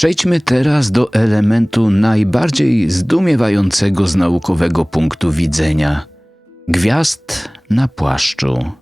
Przejdźmy teraz do elementu najbardziej zdumiewającego z naukowego punktu widzenia gwiazd na płaszczu.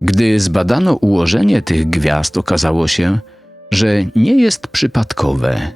Gdy zbadano ułożenie tych gwiazd, okazało się, że nie jest przypadkowe.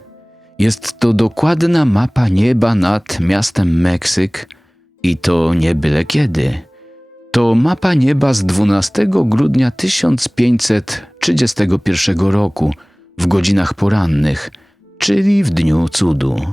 Jest to dokładna mapa nieba nad miastem Meksyk i to nie byle kiedy. To mapa nieba z 12 grudnia 1531 roku w godzinach porannych, czyli w dniu cudu.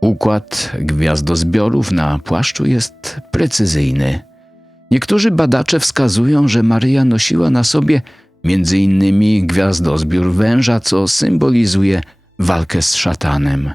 Układ gwiazdozbiorów na płaszczu jest precyzyjny. Niektórzy badacze wskazują, że Maryja nosiła na sobie innymi gwiazdozbiór węża, co symbolizuje walkę z szatanem.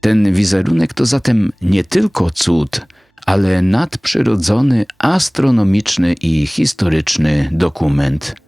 Ten wizerunek to zatem nie tylko cud, ale nadprzyrodzony, astronomiczny i historyczny dokument.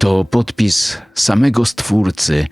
To podpis samego Stwórcy,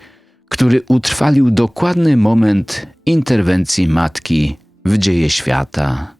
który utrwalił dokładny moment interwencji Matki w dzieje świata.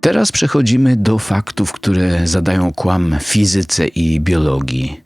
Teraz przechodzimy do faktów, które zadają kłam fizyce i biologii.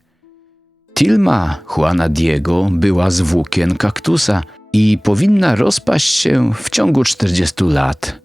Tilma Juana Diego była z włókien kaktusa i powinna rozpaść się w ciągu 40 lat.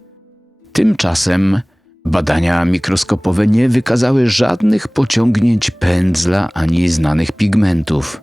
Tymczasem badania mikroskopowe nie wykazały żadnych pociągnięć pędzla ani znanych pigmentów.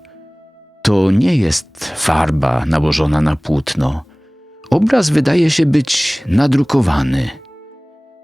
To nie jest farba nałożona na płótno. Obraz wydaje się być nadrukowany.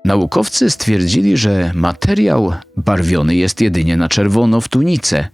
Naukowcy stwierdzili, że materiał barwiony jest jedynie na czerwono w tunice,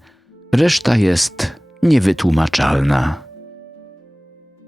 reszta jest niewytłumaczalna.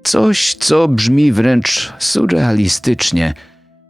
Coś, co brzmi wręcz surrealistycznie.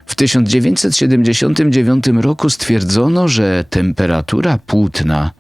W 1979 roku stwierdzono, że temperatura płótna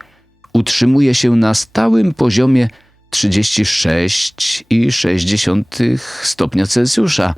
utrzymuje się na stałym poziomie 36,6 stopnia Celsjusza,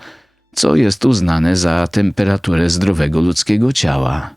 co jest uznane za temperaturę zdrowego ludzkiego ciała.